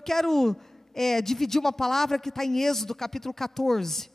eu quero é, dividir uma palavra que está em Êxodo, capítulo 14.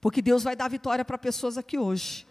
Porque Deus vai dar vitória para pessoas aqui hoje.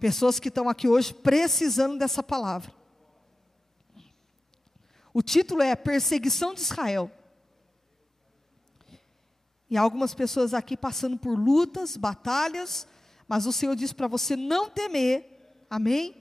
Pessoas que estão aqui hoje precisando dessa palavra. O título é Perseguição de Israel. E há algumas pessoas aqui passando por lutas, batalhas, mas o Senhor diz para você não temer, amém?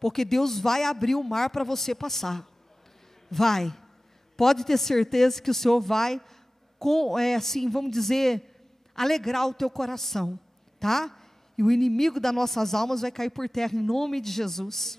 Porque Deus vai abrir o mar para você passar. Vai. Pode ter certeza que o Senhor vai, com, é, assim, vamos dizer, alegrar o teu coração, tá? E o inimigo das nossas almas vai cair por terra em nome de Jesus.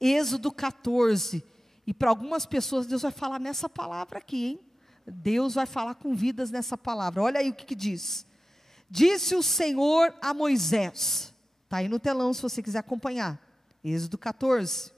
Êxodo 14. E para algumas pessoas Deus vai falar nessa palavra aqui, hein? Deus vai falar com vidas nessa palavra. Olha aí o que, que diz. Disse o Senhor a Moisés. Está aí no telão se você quiser acompanhar. Êxodo 14.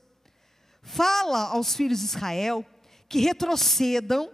Fala aos filhos de Israel que retrocedam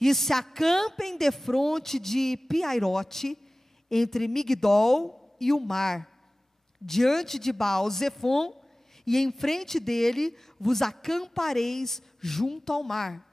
e se acampem defronte de Piairote, entre Migdol e o mar, diante de Baal Zephon, e em frente dele vos acampareis junto ao mar.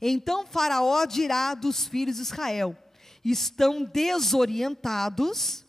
Então Faraó dirá dos filhos de Israel: estão desorientados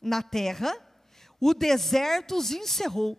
na terra, o deserto os encerrou.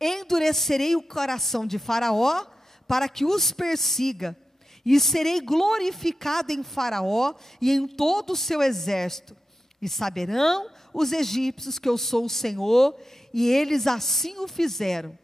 Endurecerei o coração de Faraó para que os persiga, e serei glorificado em Faraó e em todo o seu exército. E saberão os egípcios que eu sou o Senhor, e eles assim o fizeram.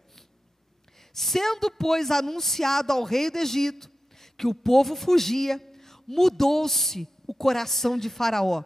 Sendo, pois, anunciado ao rei do Egito que o povo fugia, mudou-se o coração de Faraó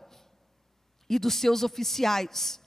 e dos seus oficiais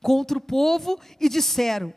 contra o povo e disseram: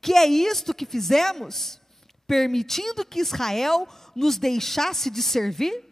Que é isto que fizemos? Permitindo que Israel nos deixasse de servir?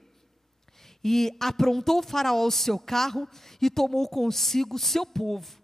E aprontou Faraó o seu carro e tomou consigo seu povo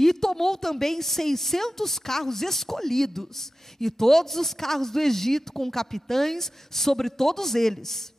e tomou também 600 carros escolhidos, e todos os carros do Egito, com capitães sobre todos eles.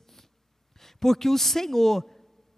Porque o Senhor,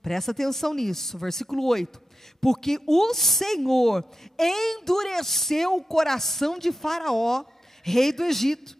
presta atenção nisso, versículo 8. Porque o Senhor endureceu o coração de Faraó, rei do Egito,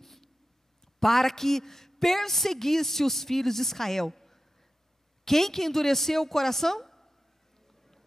para que perseguisse os filhos de Israel. Quem que endureceu o coração?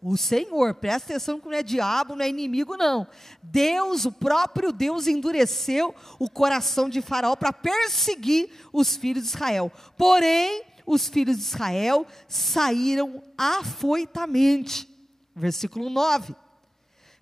O Senhor, presta atenção que não é diabo, não é inimigo, não. Deus, o próprio Deus, endureceu o coração de Faraó para perseguir os filhos de Israel. Porém, os filhos de Israel saíram afoitamente. Versículo 9: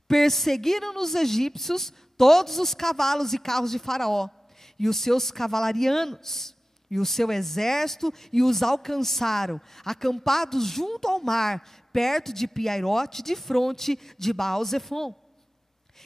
Perseguiram os egípcios todos os cavalos e carros de Faraó, e os seus cavalarianos, e o seu exército, e os alcançaram, acampados junto ao mar, perto de Piairote, de fronte de Baal-Zephon.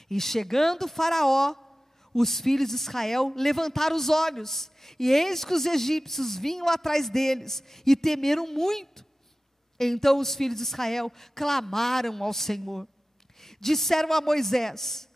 E chegando Faraó, os filhos de Israel levantaram os olhos, e eis que os egípcios vinham atrás deles, e temeram muito. Então os filhos de Israel clamaram ao Senhor. Disseram a Moisés: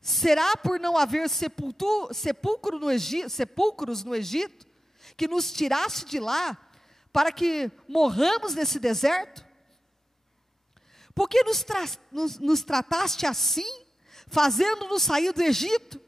Será por não haver sepulcro no Egito, sepulcros no Egito, que nos tirasse de lá, para que morramos nesse deserto? Por que nos, tra nos, nos trataste assim, fazendo-nos sair do Egito?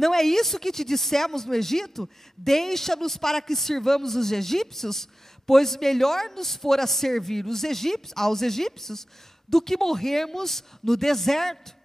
Não é isso que te dissemos no Egito? Deixa-nos para que sirvamos os egípcios, pois melhor nos fora servir os egípcios, aos egípcios do que morrermos no deserto.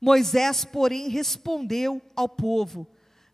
Moisés, porém, respondeu ao povo: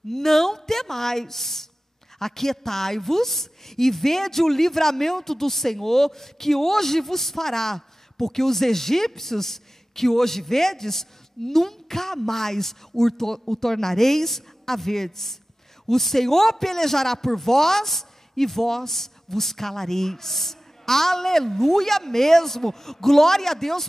Não temais, Aquietai-vos e vede o livramento do Senhor que hoje vos fará, porque os egípcios que hoje vedes, nunca mais o, tornareis a verdes. O Senhor pelejará por vós e vós vos calareis. Aleluia mesmo. Glória a Deus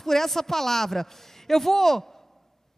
por essa palavra. Eu vou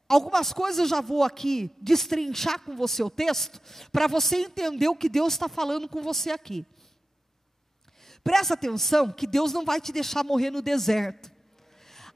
Algumas coisas eu já vou aqui destrinchar com você o texto, para você entender o que Deus está falando com você aqui. Presta atenção que Deus não vai te deixar morrer no deserto.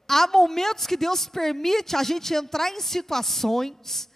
Há momentos que Deus permite a gente entrar em situações,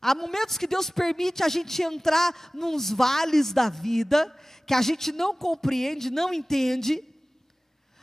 há momentos que Deus permite a gente entrar nos vales da vida, que a gente não compreende, não entende,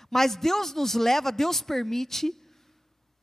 mas Deus nos leva, Deus permite,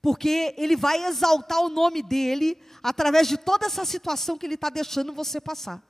porque ele vai exaltar o nome dele através de toda essa situação que ele está deixando você passar.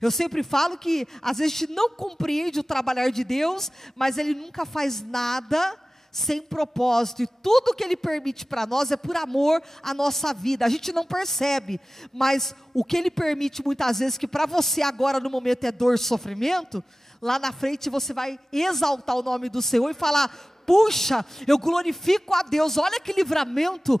Eu sempre falo que às vezes a gente não compreende o trabalhar de Deus, mas Ele nunca faz nada sem propósito, e tudo que Ele permite para nós é por amor à nossa vida. A gente não percebe, mas o que Ele permite muitas vezes, que para você agora no momento é dor e sofrimento, lá na frente você vai exaltar o nome do Senhor e falar: puxa, eu glorifico a Deus, olha que livramento,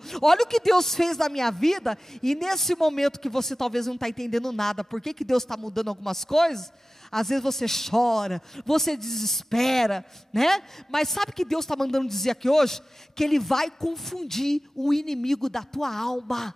olha o que Deus fez na minha vida, e nesse momento que você talvez não está entendendo nada, por que, que Deus está mudando algumas coisas, às vezes você chora, você desespera, né? Mas sabe que Deus está mandando dizer aqui hoje? Que Ele vai confundir o inimigo da tua alma.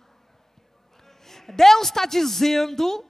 Deus está dizendo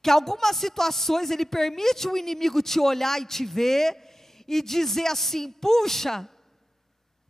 que algumas situações Ele permite o inimigo te olhar e te ver e dizer assim: puxa,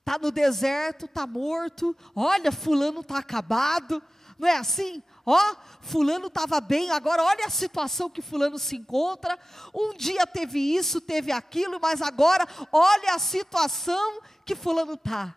tá no deserto, tá morto, olha, fulano tá acabado, não é assim? Ó, fulano estava bem, agora olha a situação que fulano se encontra. Um dia teve isso, teve aquilo, mas agora olha a situação que fulano está.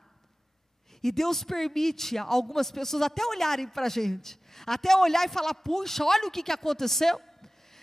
E Deus permite algumas pessoas até olharem para a gente, até olhar e falar: puxa, olha o que, que aconteceu.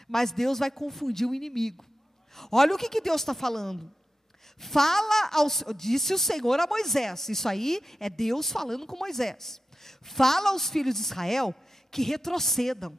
Mas Deus vai confundir o inimigo. Olha o que, que Deus está falando. Fala, aos, disse o Senhor a Moisés, isso aí é Deus falando com Moisés. Fala aos filhos de Israel que retrocedam.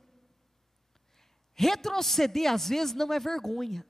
Retroceder às vezes não é vergonha.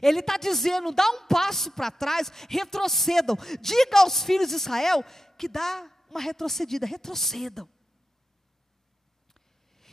Ele está dizendo, dá um passo para trás, retrocedam. Diga aos filhos de Israel que dá uma retrocedida, retrocedam.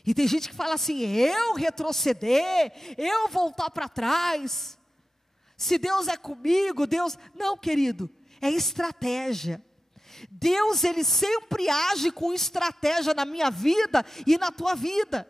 E tem gente que fala assim: eu retroceder, eu voltar para trás. Se Deus é comigo, Deus. Não, querido, é estratégia. Deus, ele sempre age com estratégia na minha vida e na tua vida.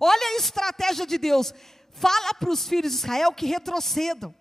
Olha a estratégia de Deus. Fala para os filhos de Israel que retrocedam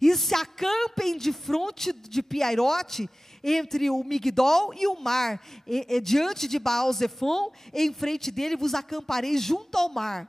e se acampem de frente de Piairote, entre o Migdol e o mar, e, e, diante de Baal Zephon, em frente dele vos acampareis junto ao mar.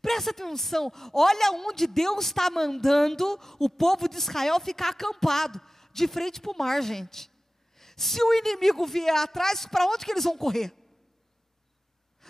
Presta atenção, olha onde Deus está mandando o povo de Israel ficar acampado, de frente para o mar, gente. Se o inimigo vier atrás, para onde que eles vão correr?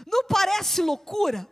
Não parece loucura?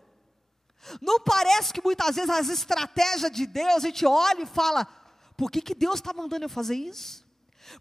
Não parece que muitas vezes as estratégias de Deus, a gente olha e fala: por que, que Deus está mandando eu fazer isso?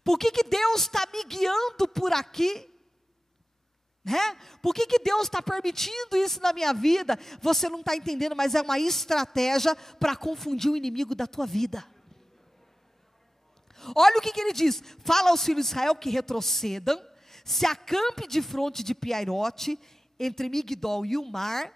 Por que, que Deus está me guiando por aqui? Né? Por que, que Deus está permitindo isso na minha vida? Você não está entendendo, mas é uma estratégia para confundir o inimigo da tua vida. Olha o que, que ele diz: fala aos filhos de Israel que retrocedam, se acampe de fronte de Piairote, entre Migdol e o mar,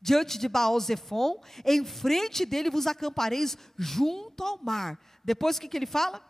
diante de Baal Zephon, em frente dele vos acampareis junto ao mar. Depois o que, que ele fala?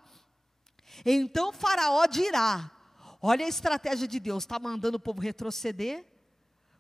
Então Faraó dirá: Olha a estratégia de Deus, está mandando o povo retroceder,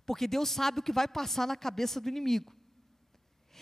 porque Deus sabe o que vai passar na cabeça do inimigo.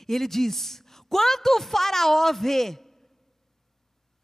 Ele diz: quando o Faraó vê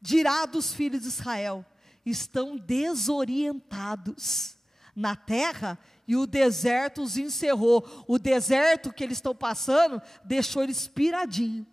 dirá dos filhos de Israel: estão desorientados na terra e o deserto os encerrou. O deserto que eles estão passando deixou eles piradinho.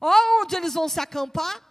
Onde eles vão se acampar?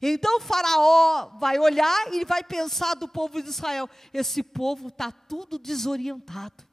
Então faraó vai olhar e vai pensar do povo de Israel: esse povo está tudo desorientado.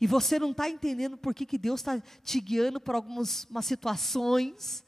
E você não está entendendo por que, que Deus está te guiando por algumas situações.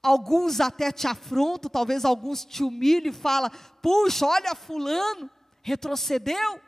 Alguns até te afrontam, talvez alguns te humilham e falam: puxa, olha, Fulano, retrocedeu.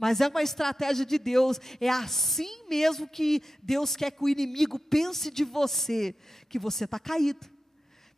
Mas é uma estratégia de Deus, é assim mesmo que Deus quer que o inimigo pense de você: que você está caído,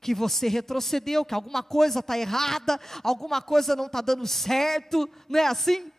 que você retrocedeu, que alguma coisa está errada, alguma coisa não está dando certo, não é assim?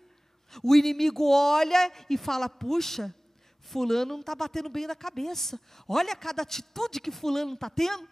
O inimigo olha e fala: puxa, Fulano não está batendo bem na cabeça. Olha cada atitude que Fulano está tendo.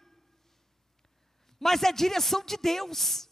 Mas é direção de Deus.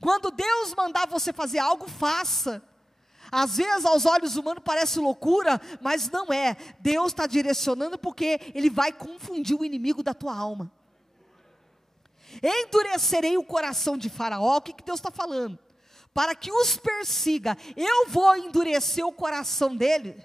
Quando Deus mandar você fazer algo, faça. Às vezes, aos olhos humanos, parece loucura, mas não é. Deus está direcionando porque Ele vai confundir o inimigo da tua alma. Endurecerei o coração de Faraó. O que, que Deus está falando? para que os persiga. Eu vou endurecer o coração dele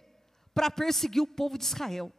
para perseguir o povo de Israel.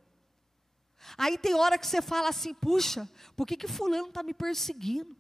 Aí tem hora que você fala assim: puxa, por que, que Fulano está me perseguindo?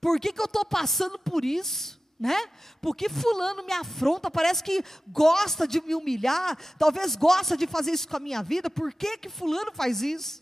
Por que, que eu estou passando por isso? Né? Porque fulano me afronta, parece que gosta de me humilhar, talvez gosta de fazer isso com a minha vida. Por que que fulano faz isso?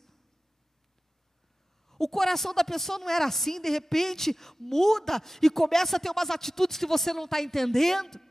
O coração da pessoa não era assim, de repente muda e começa a ter umas atitudes que você não está entendendo.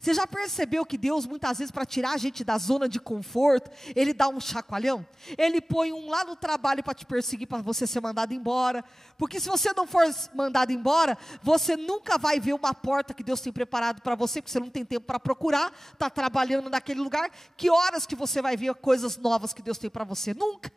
Você já percebeu que Deus, muitas vezes, para tirar a gente da zona de conforto, Ele dá um chacoalhão? Ele põe um lá no trabalho para te perseguir, para você ser mandado embora. Porque se você não for mandado embora, você nunca vai ver uma porta que Deus tem preparado para você, porque você não tem tempo para procurar, está trabalhando naquele lugar. Que horas que você vai ver coisas novas que Deus tem para você? Nunca.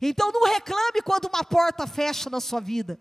Então não reclame quando uma porta fecha na sua vida.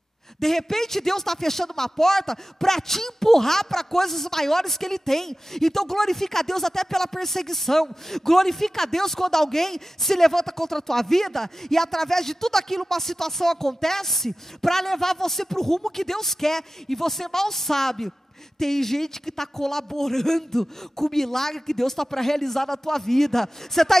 De repente Deus está fechando uma porta para te empurrar para coisas maiores que Ele tem. Então glorifica a Deus até pela perseguição. Glorifica a Deus quando alguém se levanta contra a tua vida e através de tudo aquilo uma situação acontece para levar você para o rumo que Deus quer. E você mal sabe tem gente que está colaborando com o milagre que Deus está para realizar na tua vida. Você está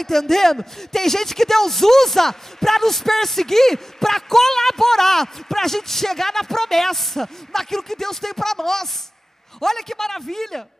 entendendo? Tem gente que Deus usa para nos perseguir, para colaborar, para a gente chegar na promessa, naquilo que Deus tem para nós. Olha que maravilha!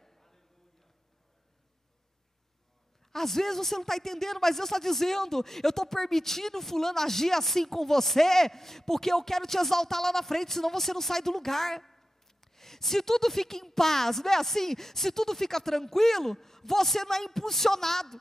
Às vezes você não está entendendo, mas Deus está dizendo: eu estou permitindo Fulano agir assim com você, porque eu quero te exaltar lá na frente, senão você não sai do lugar. Se tudo fica em paz, não é assim? Se tudo fica tranquilo, você não é impulsionado.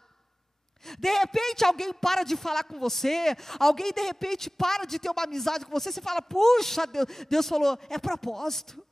De repente alguém para de falar com você, alguém de repente para de ter uma amizade com você, você fala, puxa, Deus, Deus falou, é propósito.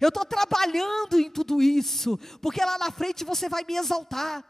Eu estou trabalhando em tudo isso, porque lá na frente você vai me exaltar.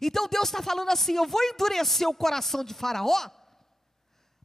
Então Deus está falando assim: eu vou endurecer o coração de Faraó,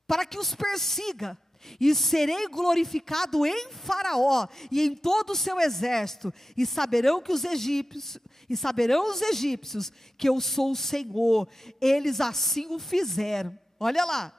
para que os persiga, e serei glorificado em Faraó e em todo o seu exército, e saberão que os egípcios, e saberão os egípcios que eu sou o Senhor. Eles assim o fizeram. Olha lá.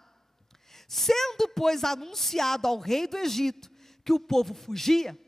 Sendo, pois, anunciado ao rei do Egito que o povo fugia,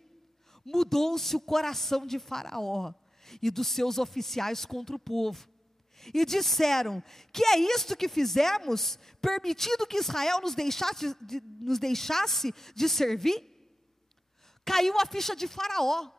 mudou-se o coração de Faraó e dos seus oficiais contra o povo e disseram: Que é isto que fizemos, permitindo que Israel nos deixasse de, nos deixasse de servir? Caiu a ficha de Faraó.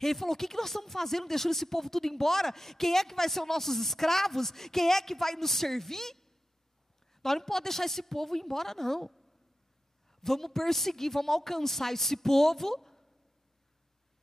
Ele falou: O que, que nós estamos fazendo, deixando esse povo tudo embora? Quem é que vai ser os nossos escravos? Quem é que vai nos servir? Nós não podemos deixar esse povo ir embora, não. Vamos perseguir, vamos alcançar esse povo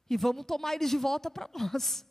e vamos tomar eles de volta para nós.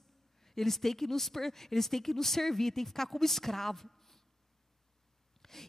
Eles têm que nos, eles têm que nos servir, têm que ficar como escravo.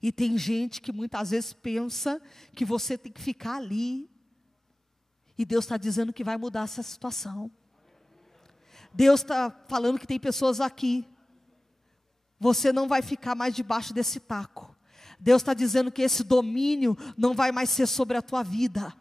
E tem gente que muitas vezes pensa que você tem que ficar ali. E Deus está dizendo que vai mudar essa situação. Deus está falando que tem pessoas aqui. Você não vai ficar mais debaixo desse taco. Deus está dizendo que esse domínio não vai mais ser sobre a tua vida.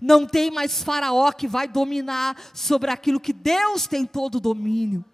Não tem mais Faraó que vai dominar sobre aquilo que Deus tem todo o domínio,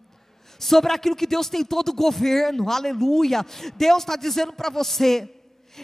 sobre aquilo que Deus tem todo o governo, aleluia. Deus está dizendo para você,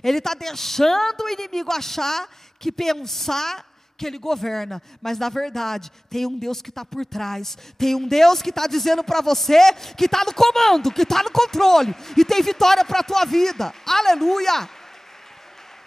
Ele está deixando o inimigo achar que pensar que ele governa, mas na verdade tem um Deus que está por trás, tem um Deus que está dizendo para você que está no comando, que está no controle e tem vitória para a tua vida, aleluia.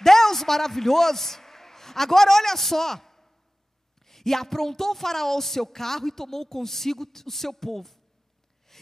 Deus maravilhoso. Agora olha só. E aprontou o Faraó o seu carro e tomou consigo o seu povo.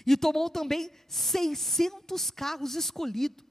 E tomou também 600 carros escolhidos.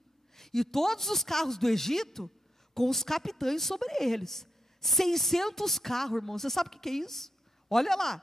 E todos os carros do Egito com os capitães sobre eles. 600 carros, irmão. Você sabe o que é isso? Olha lá.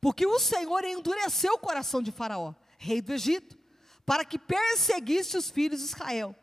Porque o Senhor endureceu o coração de Faraó, rei do Egito, para que perseguisse os filhos de Israel.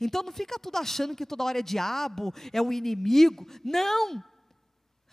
Então não fica tudo achando que toda hora é diabo, é o inimigo. Não!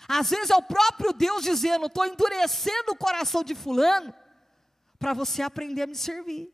Às vezes é o próprio Deus dizendo: estou endurecendo o coração de Fulano, para você aprender a me servir.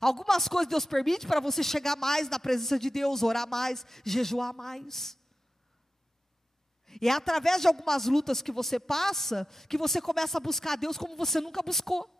Algumas coisas Deus permite para você chegar mais na presença de Deus, orar mais, jejuar mais. E é através de algumas lutas que você passa que você começa a buscar a Deus como você nunca buscou.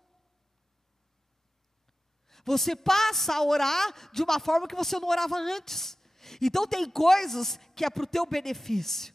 Você passa a orar de uma forma que você não orava antes. Então tem coisas que é para o teu benefício.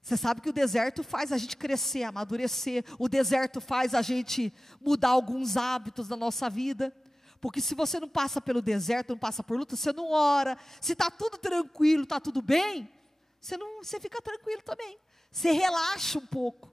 Você sabe que o deserto faz a gente crescer, amadurecer. O deserto faz a gente mudar alguns hábitos da nossa vida. Porque se você não passa pelo deserto, não passa por luta, você não ora. Se está tudo tranquilo, está tudo bem, você, não, você fica tranquilo também. Você relaxa um pouco.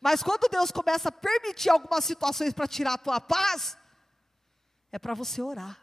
Mas quando Deus começa a permitir algumas situações para tirar a tua paz, é para você orar.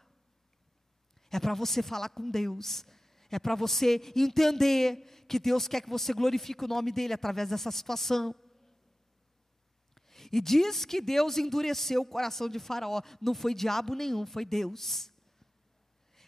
É para você falar com Deus. É para você entender que Deus quer que você glorifique o nome dEle através dessa situação. E diz que Deus endureceu o coração de Faraó. Não foi diabo nenhum, foi Deus.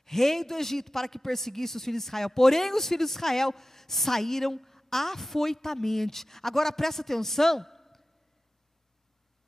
Rei do Egito, para que perseguisse os filhos de Israel. Porém, os filhos de Israel saíram afoitamente. Agora presta atenção,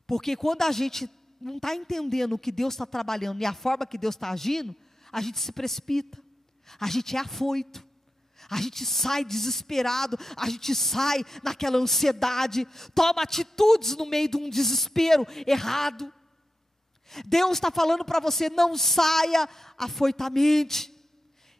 porque quando a gente não está entendendo o que Deus está trabalhando e a forma que Deus está agindo, a gente se precipita, a gente é afoito, a gente sai desesperado, a gente sai naquela ansiedade, toma atitudes no meio de um desespero errado. Deus está falando para você: não saia afoitamente,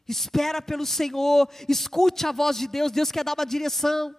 espera pelo Senhor, escute a voz de Deus, Deus quer dar uma direção.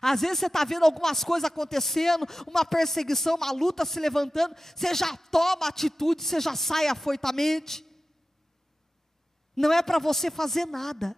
Às vezes você está vendo algumas coisas acontecendo, uma perseguição, uma luta se levantando, você já toma atitude, você já sai afoitamente. Não é para você fazer nada,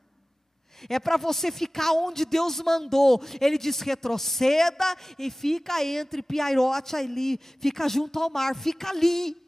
é para você ficar onde Deus mandou. Ele diz: retroceda e fica entre Piairote e ali, fica junto ao mar, fica ali.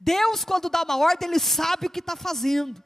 Deus, quando dá uma ordem, Ele sabe o que está fazendo.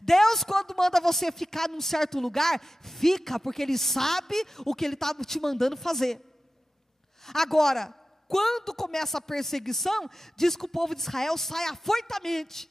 Deus, quando manda você ficar num certo lugar, fica, porque Ele sabe o que Ele está te mandando fazer. Agora, quando começa a perseguição, diz que o povo de Israel sai afoitamente.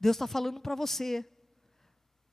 Deus está falando para você.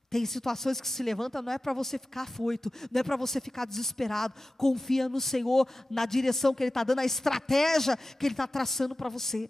Tem situações que se levantam, não é para você ficar afoito, não é para você ficar desesperado. Confia no Senhor, na direção que Ele está dando, a estratégia que Ele está traçando para você.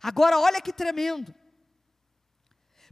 Agora, olha que tremendo.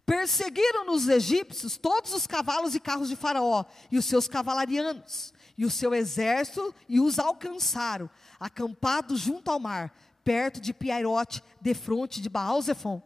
Perseguiram nos egípcios todos os cavalos e carros de Faraó e os seus cavalarianos e o seu exército e os alcançaram, acampados junto ao mar, perto de Piairote, defronte de Baal-Zephon.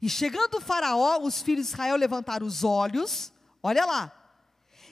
E chegando o Faraó, os filhos de Israel levantaram os olhos, olha lá,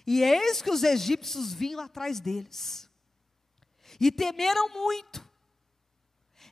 e eis que os egípcios vinham atrás deles, e temeram muito,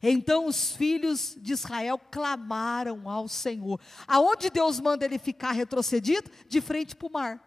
então os filhos de Israel clamaram ao Senhor. Aonde Deus manda ele ficar retrocedido? De frente para o mar.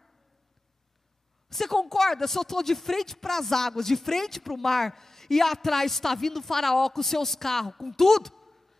Você concorda? Se eu estou de frente para as águas, de frente para o mar, e atrás está vindo o faraó com seus carros, com tudo,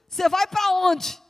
você vai para onde?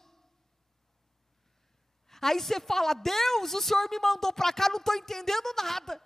Aí você fala, Deus, o Senhor me mandou para cá, não estou entendendo nada.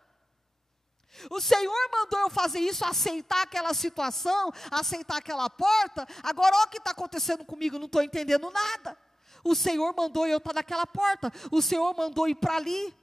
O Senhor mandou eu fazer isso, aceitar aquela situação, aceitar aquela porta. Agora, olha o que está acontecendo comigo, não estou entendendo nada. O Senhor mandou eu estar naquela porta. O Senhor mandou ir para ali.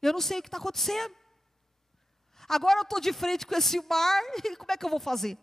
Eu não sei o que está acontecendo. Agora eu estou de frente com esse mar, e como é que eu vou fazer?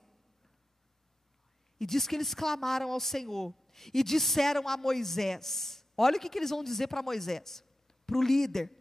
E diz que eles clamaram ao Senhor e disseram a Moisés: olha o que, que eles vão dizer para Moisés, para o líder.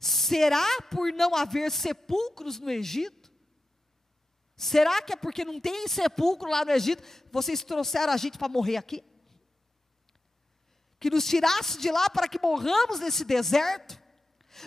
Será por não haver sepulcros no Egito? Será que é porque não tem sepulcro lá no Egito? Vocês trouxeram a gente para morrer aqui? Que nos tirasse de lá para que morramos nesse deserto?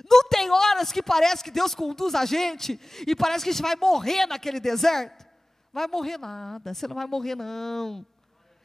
Não tem horas que parece que Deus conduz a gente e parece que a gente vai morrer naquele deserto? Vai morrer nada, você não vai morrer não.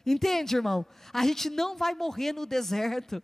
Entende, irmão? A gente não vai morrer no deserto.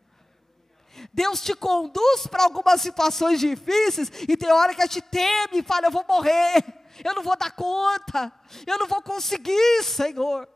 Deus te conduz para algumas situações difíceis e tem hora que a gente teme e fala: Eu vou morrer, eu não vou dar conta, eu não vou conseguir, Senhor.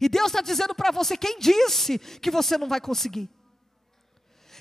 E Deus está dizendo para você: quem disse que você não vai conseguir?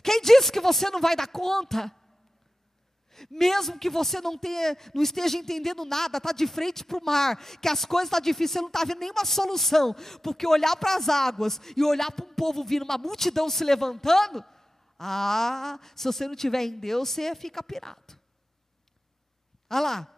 Quem disse que você não vai dar conta? Mesmo que você não, tenha, não esteja entendendo nada, está de frente para o mar, que as coisas estão tá difíceis, você não está vendo nenhuma solução, porque olhar para as águas e olhar para um povo vindo, uma multidão se levantando, ah, se você não tiver em Deus, você fica pirado. Olha lá.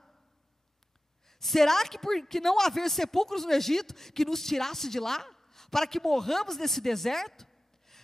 Será que por que não haver sepulcros no Egito que nos tirasse de lá, para que morramos nesse deserto?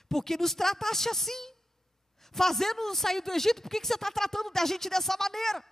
Porque nos trataste assim fazendo-nos sair do Egito, por que, que você está tratando da gente dessa maneira?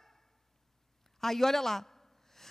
Aí olha lá,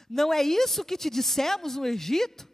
não é isso que te dissemos no Egito?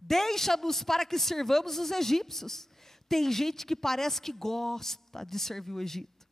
Deixa-nos para que servamos os egípcios. Tem gente que parece que gosta de servir o Egito.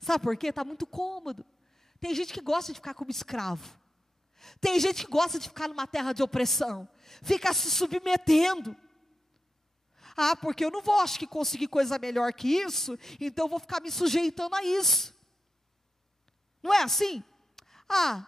Sabe por quê? Está muito cômodo. Tem gente que gosta de ficar como escravo. Tem gente que gosta de ficar numa terra de opressão. Fica se submetendo. Ah, porque eu não vou, acho que conseguir coisa melhor que isso, então eu vou ficar me sujeitando a isso. Não é assim? Ah,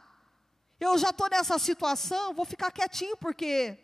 eu já estou nessa situação, vou ficar quietinho, porque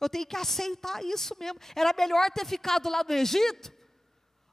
eu tenho que aceitar isso mesmo. Era melhor ter ficado lá no Egito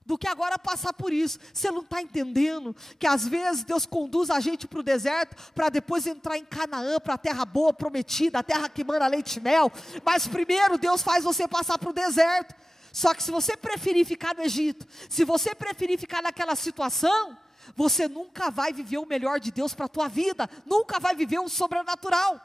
do que agora passar por isso. Você não está entendendo que às vezes Deus conduz a gente para o deserto para depois entrar em Canaã, para a terra boa, prometida, a terra que manda leite e mel. Mas primeiro Deus faz você passar para o deserto. Só que se você preferir ficar no Egito, se você preferir ficar naquela situação, você nunca vai viver o melhor de Deus para a tua vida, nunca vai viver o sobrenatural.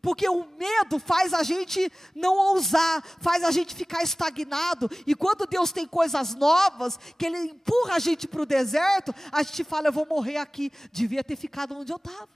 Porque o medo faz a gente não ousar, faz a gente ficar estagnado. E quando Deus tem coisas novas, que Ele empurra a gente para o deserto, a gente fala: Eu vou morrer aqui. Devia ter ficado onde eu estava.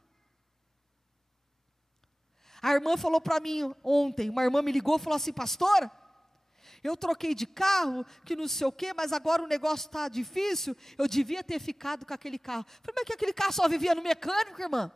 A irmã falou para mim ontem, uma irmã me ligou e falou assim: Pastora, eu troquei de carro, que não sei o quê, mas agora o negócio está difícil. Eu devia ter ficado com aquele carro. falei, mas que aquele carro só vivia no mecânico, irmã?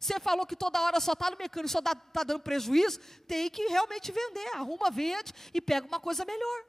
Você falou que toda hora só está no mecânico, só está dando prejuízo. Tem que realmente vender. Arruma, vende e pega uma coisa melhor.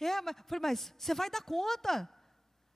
É, mas, falei, mas você vai dar conta.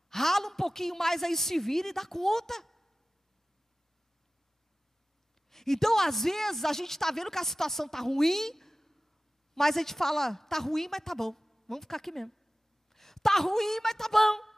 Rala um pouquinho mais aí, se vira e dá conta. Então, às vezes, a gente está vendo que a situação está ruim, mas a gente fala, tá ruim, mas tá bom. Vamos ficar aqui mesmo. Tá ruim, mas tá bom.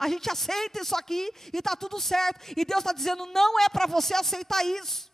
A gente aceita isso aqui e está tudo certo. E Deus está dizendo, não é para você aceitar isso.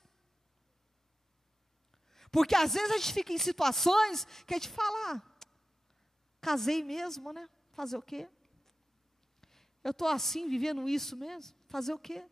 Porque às vezes a gente fica em situações que a gente fala, ah, casei mesmo, né? Fazer o quê? Eu estou assim, vivendo isso mesmo? Fazer o quê?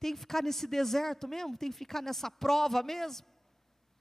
Tem que ficar nesse deserto mesmo? Tem que ficar nessa prova mesmo?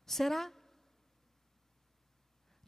Será?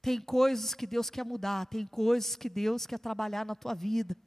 Tem coisas que Deus quer mudar, tem coisas que Deus quer trabalhar na tua vida.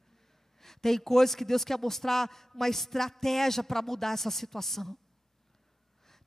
Tem coisas que Deus quer mostrar uma estratégia para mudar essa situação.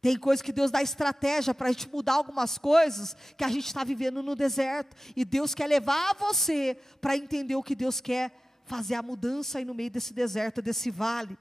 Tem coisas que Deus dá estratégia para a gente mudar algumas coisas que a gente está vivendo no deserto. E Deus quer levar você para entender o que Deus quer fazer a mudança aí no meio desse deserto, desse vale.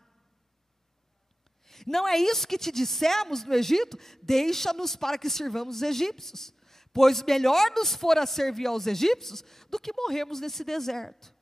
Não é isso que te dissemos no Egito? Deixa-nos para que sirvamos os egípcios pois melhor nos fora servir aos egípcios do que morrermos nesse deserto.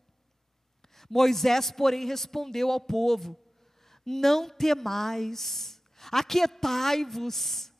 Moisés, porém, respondeu ao povo: Não temais, aquietai-vos.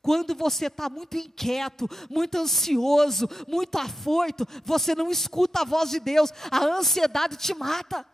Quando você está muito inquieto, muito ansioso, muito afoito, você não escuta a voz de Deus, a ansiedade te mata.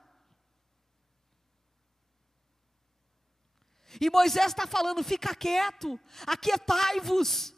E Moisés está falando: fica quieto, aquietai-vos.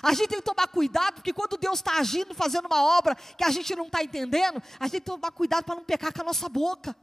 A gente tem que tomar cuidado, porque quando Deus está agindo, fazendo uma obra que a gente não está entendendo, a gente tem que tomar cuidado para não pecar com a nossa boca.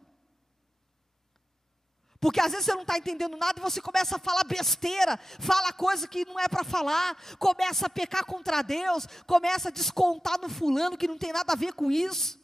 Porque às vezes você não está entendendo nada e você começa a falar besteira, fala coisa que não é para falar, começa a pecar contra Deus, começa a descontar no fulano que não tem nada a ver com isso.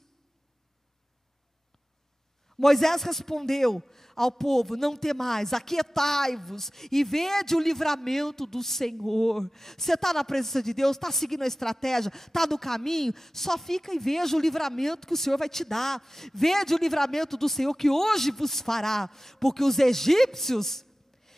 Moisés respondeu: ao povo: Não temais, aquietai-vos e vede o livramento do Senhor. Você está na presença de Deus, está seguindo a estratégia, está no caminho, só fica e veja o livramento que o Senhor vai te dar. Vede o livramento do Senhor que hoje vos fará, porque os egípcios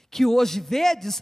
que hoje vedes,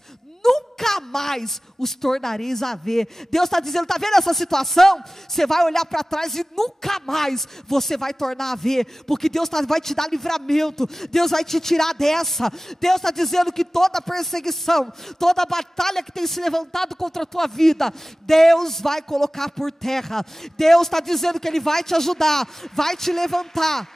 nunca mais os tornareis a ver. Deus está dizendo: está vendo essa situação? Você vai olhar para trás e nunca mais você vai tornar a ver, porque Deus tá, vai te dar livramento, Deus vai te tirar dessa. Deus está dizendo que toda perseguição, toda batalha que tem se levantado contra a tua vida, Deus vai colocar por terra. Deus está dizendo que Ele vai te ajudar, vai te levantar.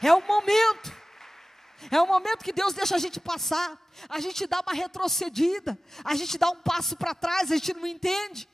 É o momento. É o momento que Deus deixa a gente passar, a gente dá uma retrocedida, a gente dá um passo para trás, a gente não entende.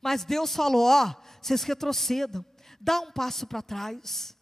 Mas Deus falou: ó, vocês retrocedam, dá um passo para trás.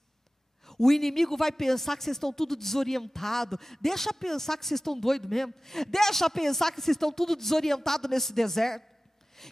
O inimigo vai pensar que vocês estão tudo desorientado. Deixa pensar que vocês estão doidos mesmo. Deixa pensar que vocês estão tudo desorientado nesse deserto.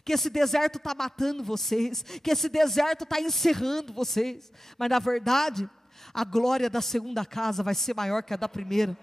Que esse deserto está matando vocês. Que esse deserto está encerrando vocês. Mas na verdade, a glória da segunda casa vai ser maior que a da primeira.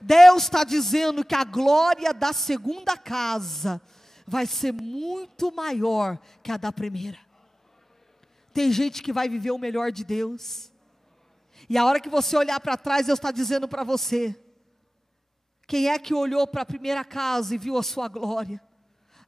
Deus está dizendo que a glória da segunda casa vai ser muito maior que a da primeira. Tem gente que vai viver o melhor de Deus. E a hora que você olhar para trás, Deus está dizendo para você: quem é que olhou para a primeira casa e viu a sua glória?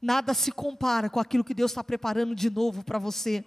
Nada se compara com aquilo que Deus está preparando de novo para você.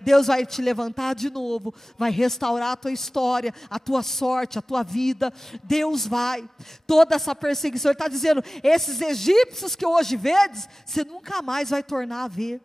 Deus vai te levantar de novo, vai restaurar a tua história, a tua sorte, a tua vida. Deus vai. Toda essa perseguição, Ele está dizendo: esses egípcios que hoje vedes, você nunca mais vai tornar a ver.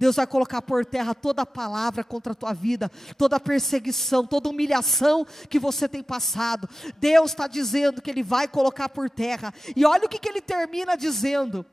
Deus vai colocar por terra toda palavra contra a tua vida, toda perseguição, toda humilhação que você tem passado. Deus está dizendo que Ele vai colocar por terra. E olha o que, que Ele termina dizendo: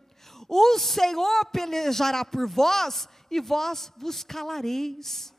O Senhor pelejará por vós e vós vos calareis.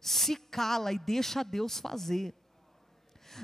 Se cala e deixa Deus fazer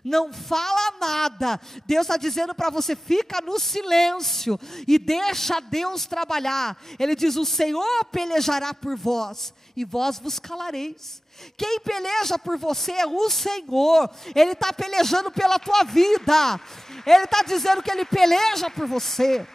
não fala nada. Deus está dizendo para você: fica no silêncio e deixa Deus trabalhar. Ele diz: O Senhor pelejará por vós e vós vos calareis. Quem peleja por você é o Senhor, Ele está pelejando pela tua vida, Ele está dizendo que Ele peleja por você.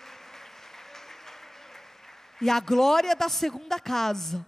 E a glória da segunda casa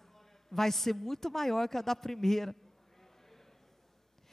vai ser muito maior que a da primeira.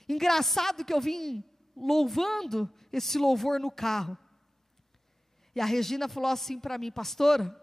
Engraçado que eu vim louvando esse louvor no carro. E a Regina falou assim para mim, pastora,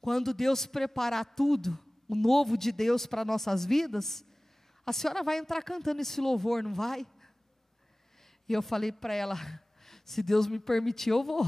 quando Deus preparar tudo, o novo de Deus para nossas vidas, a senhora vai entrar cantando esse louvor, não vai? E eu falei para ela, se Deus me permitir, eu vou.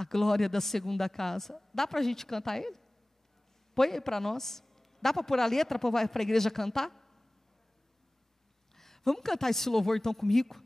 A glória da segunda casa. Dá para a gente cantar ele? Põe aí para nós. Dá para pôr a letra para a igreja cantar? Vamos cantar esse louvor então comigo?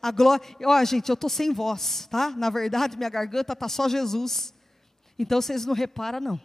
A glória. Ó, gente, eu estou sem voz, tá? Na verdade, minha garganta está só Jesus. Então vocês não reparam, não.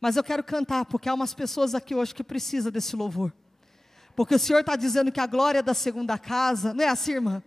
Mas eu quero cantar, porque há umas pessoas aqui hoje que precisam desse louvor. Porque o Senhor está dizendo que a glória da segunda casa, não é assim, irmã?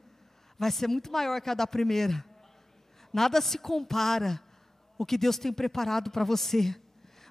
Vai ser muito maior que a da primeira. Nada se compara o que Deus tem preparado para você.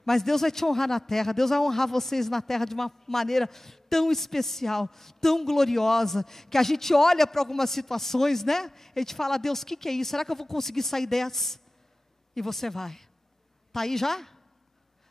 Mas Deus vai te honrar na terra, Deus vai honrar vocês na terra de uma maneira tão especial, tão gloriosa, que a gente olha para algumas situações, né? E a gente fala, Deus, o que, que é isso? Será que eu vou conseguir sair dessa? E você vai. Tá aí já?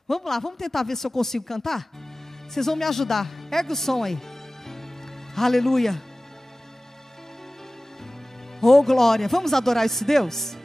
Vamos lá, vamos tentar ver se eu consigo cantar? Vocês vão me ajudar. Ergue o som aí. Aleluia. Oh glória. Vamos adorar esse Deus?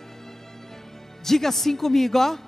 Diga assim comigo, ó.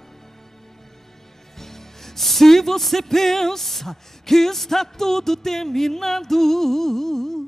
Se você pensa que está tudo terminado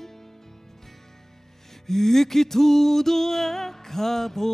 e que tudo acabou,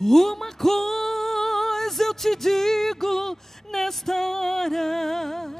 uma coisa eu te digo nesta hora: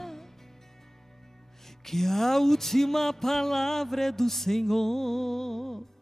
que a última palavra é do Senhor.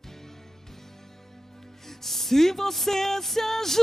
Se você se ajoelha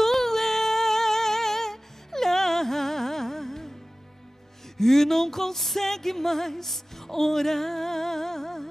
e não consegue mais orar,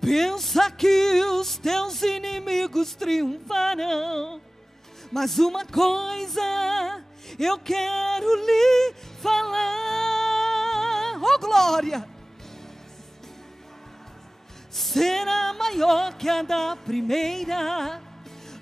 pensa que os teus inimigos triunfarão. Mas uma coisa eu quero lhe falar, oh glória! Será maior que a da primeira.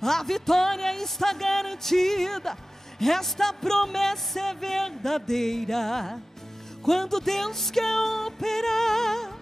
A vitória está garantida, esta promessa é verdadeira. Quando Deus quer operar,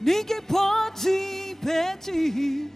ninguém pode impedir.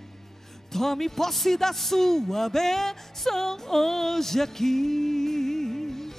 Tome posse da sua bênção hoje aqui.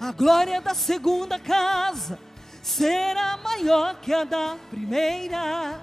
A glória da segunda casa será maior que a da primeira.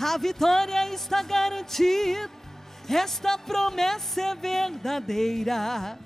A vitória está garantida, esta promessa é verdadeira.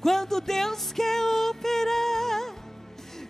Quando Deus quer operar,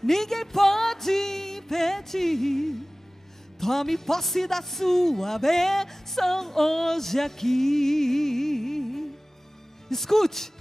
ninguém pode impedir. Tome posse da sua bênção hoje aqui. Escute,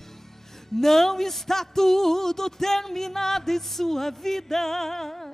não está tudo terminado em sua vida.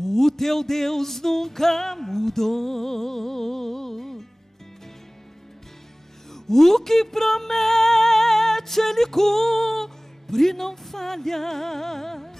O teu Deus nunca mudou. O que promete, Ele sempre não falha.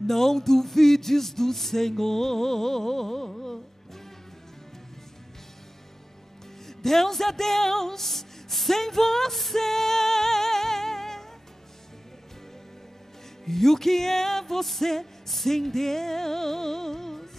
Não duvides do Senhor. Deus é Deus sem você. E o que é você sem Deus?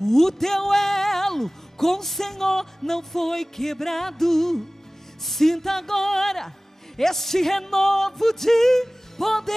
O teu elo com o Senhor não foi quebrado. Sinta agora este renovo de poder.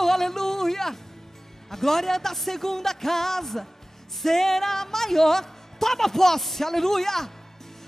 Oh, aleluia! A glória da segunda casa será maior. Toma posse, aleluia!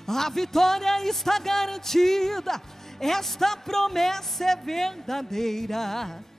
A vitória está garantida. Esta promessa é verdadeira.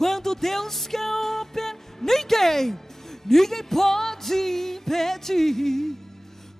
Quando Deus quer operar, ninguém, ninguém pode impedir.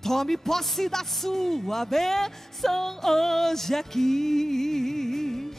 Tome posse da sua bênção hoje aqui.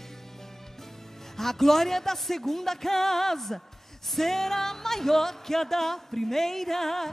A glória da segunda casa será maior que a da primeira.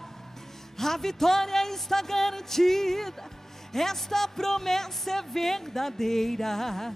A vitória está garantida esta promessa é verdadeira.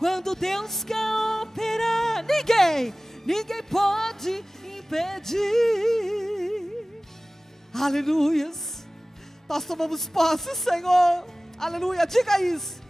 Quando Deus quer operar, ninguém, ninguém pode impedir. Aleluias. Nós tomamos posse, Senhor. Aleluia. Diga isso.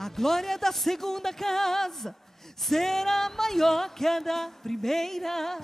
A glória da segunda casa será maior que a da primeira.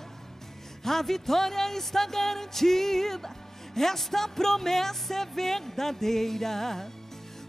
A vitória está garantida esta promessa é verdadeira.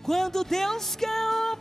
Quando Deus quer,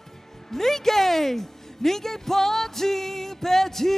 ninguém, ninguém pode impedir.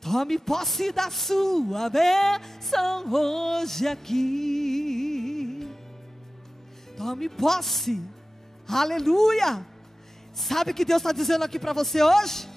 Tome posse da sua bênção hoje aqui. Tome posse. Aleluia. Sabe o que Deus está dizendo aqui para você hoje?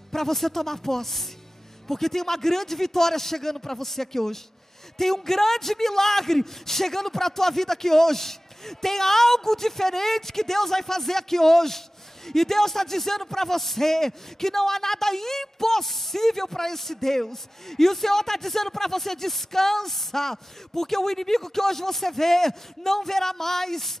Para você tomar posse. Porque tem uma grande vitória chegando para você aqui hoje. Tem um grande milagre chegando para a tua vida aqui hoje. Tem algo diferente que Deus vai fazer aqui hoje. E Deus está dizendo para você que não há nada impossível para esse Deus. E o Senhor está dizendo para você: descansa, porque o inimigo que hoje você vê, não verá mais,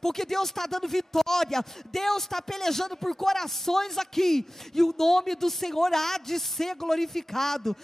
porque Deus está dando vitória, Deus está pelejando por corações aqui, e o nome do Senhor há de ser glorificado.